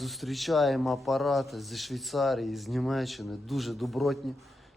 Зустрічаємо апарати зі Швейцарії, з Німеччини, дуже добротні,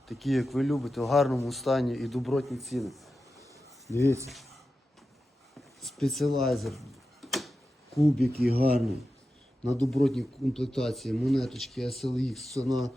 такі, як ви любите, в гарному стані і добротні ціни. Дивіться. Спеціалайзер. Куб який гарний. На добротній комплектації, монеточки SLX, все на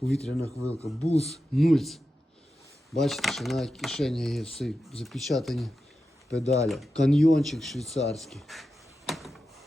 повітряних вилках. Бус, нульц. Бачите, що навіть кишені є все запечатані педалі. Каньйончик швейцарський.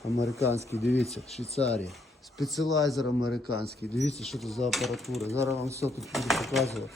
Американський, дивіться, Швейцарія. Спеціалайзер американський. Дивіться, що це за апаратура. Зараз вам все тут буду показувати.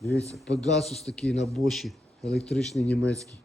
Дивіться, Pegasus такий на боші, електричний німецький.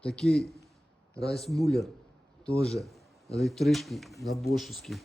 Такий Райсмуллер, теж електричний на бошівський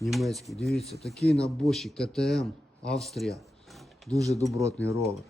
німецький. Дивіться, такий на боші КТМ, Австрія. Дуже добротний ровер.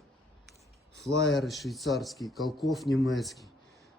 Флаєр швейцарський, Калков німецький.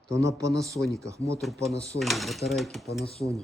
То на Панасоніках, мотор Panasonic, батарейки Panasonic.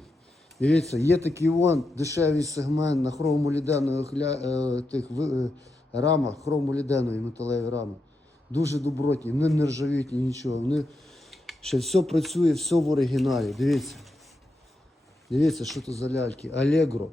Дивіться, є такий вон дешевий сегмент на хромоліденових е, е, рамах, хромоліденові металеві рами. Дуже добротні, вони не ржавіють ні нічого. Вони ще все працює, все в оригіналі. Дивіться. Дивіться, що це за ляльки. Allegro.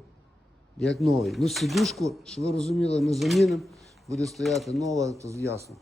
Як новий. Ну, сидушку, що ви розуміли, ми замінимо. Буде стояти нова, то ясно.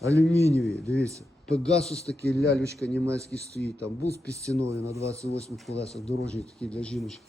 Алюмінієві, дивіться. Пегасус такий лялючка німецький стоїть. Там був з пістіною на 28 колесах, дорожній такий для жіночки.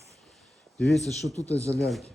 Дивіться, що тут за ляльки.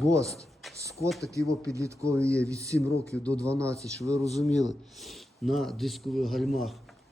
Гост. Скот такий підлітковий є від 7 років до 12, що ви розуміли. На дискових гальмах.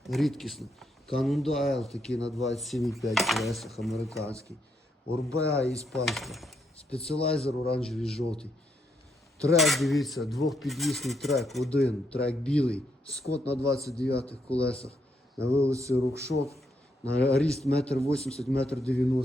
Рідкісно. Канунда L такий на 27,5 колесах американський. Орбеа іспанська. Спеціалайзер оранжевий жовтий. Трек, дивіться, двохпідвісний трек, один, трек білий, скот на 29 колесах, на вилиці рукшок, на ріст 1,80 м, 1,90 м.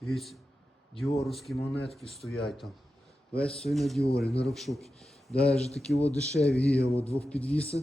Дивіться, діоровські монетки стоять там. Весь все на діорі, на рукшокі. Даже такі от дешеві гігамо двохпідвіси.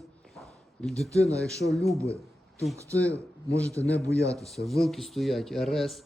Дитина, якщо любить товкти, можете не боятися. Вилки стоять, РС.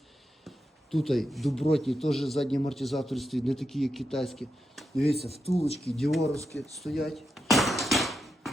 Тут добротні, теж задні амортизатори стоять, не такі, як китайські. Дивіться, втулочки, діоровські стоять.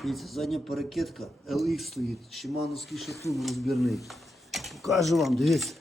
Дивіться, задня перекидка, LX стоїть, Шимановський шатун розбірний. Покажу вам, дивіться.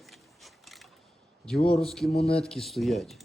Діоровські монетки стоять.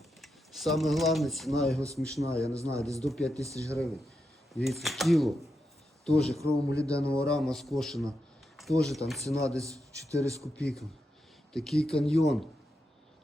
Саме головне, ціна його смішна, я не знаю, десь до 5 тисяч гривень. Дивіться, кіло. Теж хромоліденова рама скошена. Теж там ціна десь 4 з копійками. Такий каньйон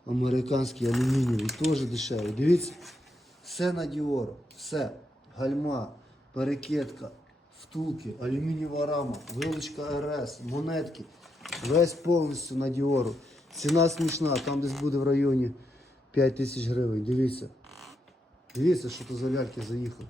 американський алюмінієвий, теж дешевий. Дивіться, все на Діоро, все. Гальма, перекидка, втулки, алюмінієва рама, вилочка РС, монетки. Весь повністю на Діору. Ціна смішна, там десь буде в районі 5 тисяч гривень. Дивіться. Дивіться, що то за ляльки заїхав.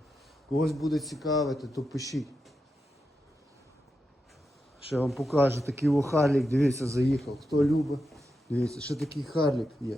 Когось буде цікавити, то пишіть. Ще вам покажу такий о Харлік, дивіться, заїхав. Хто любить, дивіться, ще такий Харлік є.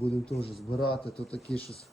Будемо теж збирати, то такий щось.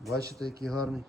Бачите, який гарний.